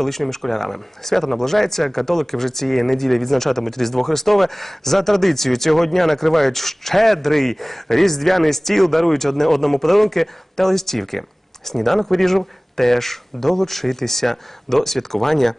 столичними школярами. Свято наближається. Католики вже цієї неділі відзначатимуть Різдво Христове. За традицією цього дня накривають щедрий різдвяний стіл, дарують одне одному подарунки та листівки. Сніданок вирішив теж долучитися до святкування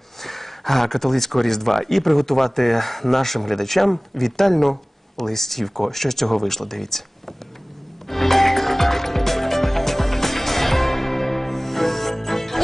католицького різдва і приготувати нашим глядачам вітальну листівку. Що з цього вийшло? Дивіться.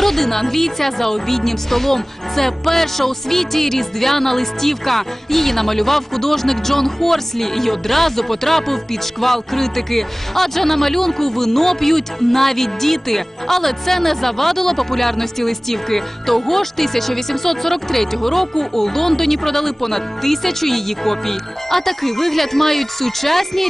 Родина англійця за обіднім столом. Це перша у світі різдвяна листівка. Її намалював художник Джон Хорслі і одразу потрапив під шквал критики. Адже на малюнку вино п'ють навіть діти. Але це не завадило популярності листівки. Того ж 1843 року у Лондоні продали понад тисячу її копій. А такий вигляд мають сучасні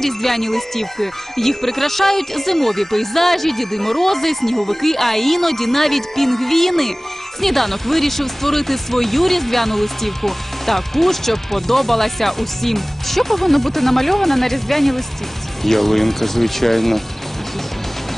різдвяні листівки. Їх прикрашають зимові пейзажі, діди морози, сніговики, а іноді навіть пінгвіни. Сніданок вирішив створити свою різдвяну листівку, таку, щоб подобалася усім. Що повинно бути намальовано на різдвяній листівці? Ялинка, звичайно.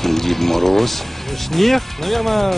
Дід Мороз. Снег, наверное,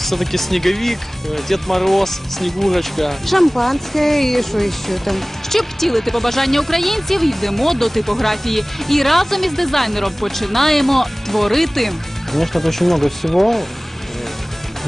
все-таки снеговик, э, Дед Мороз, Снегурочка. Шампанское и что еще там? Щоб втілити побажання українців, йдемо до типографії і разом із дизайнером починаємо творити. Конечно, это очень много всего.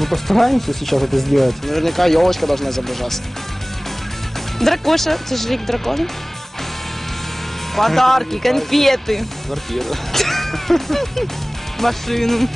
Э, Мы постараемся сейчас это сделать. Наверняка елочка должна изображаться. Дракоша, это же рик дракона. Подарки, конфеты, Квартира. машину.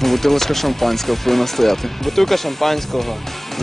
Бутилочка шампанського повинна стояти. Бутилка шампанського.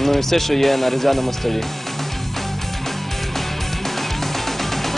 Ну і все, що є на різдвяному столі.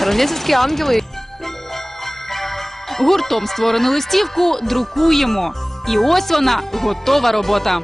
Рождественские ангелы. Гуртом створену листівку друкуємо. І ось вона готова робота.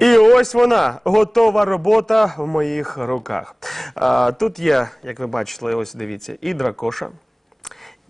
І ось вона готова робота в моїх руках. А, тут є, як ви бачите, ось дивіться, і дракоша,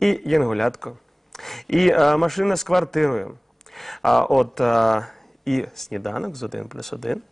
і янголятко, і а, машина з квартирою. А от а, і сніданок з 1 плюс 1.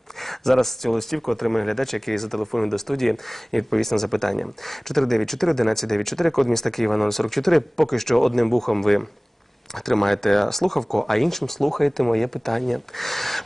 Зараз цю листівку отримує глядач, який зателефонує до студії і відповість на запитання. 494 1194 код міста Києва 044. Поки що одним вухом ви Тримаєте слухавку, а іншим слухаєте моє питання.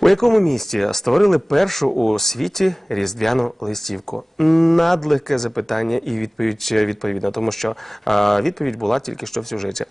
У якому місті створили першу у світі різдвяну листівку? Надлегке запитання і відповідь відповідна, тому що е, відповідь була тільки що в сюжеті.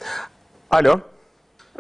Алло,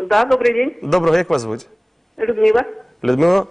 Да, добрий день. доброго, як вас звуть? Людмила. Людмила?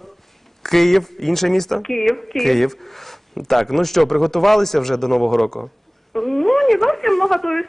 Київ, інше місто? Київ. Київ. Київ. Так, ну що, приготувалися вже до Нового року? Ну, не зовсім, але готуюсь.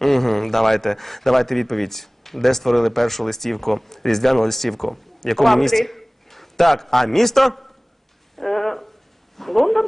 Угу, давайте, давайте відповідь. Де створили першу листівку, різдвяну листівку? В якому місті? Так, а місто? Е, Лондон.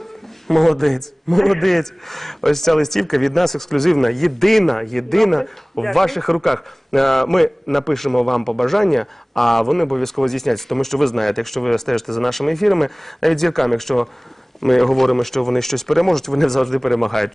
Молодець, молодець. Ось ця листівка від нас ексклюзивна, єдина, єдина в ваших руках. Е, Ми напишемо вам побажання, а вони обов'язково здійсняться. Тому що ви знаєте, якщо ви стежите за нашими ефірами, навіть зіркам, якщо ми говоримо, що вони щось переможуть, вони завжди перемагають.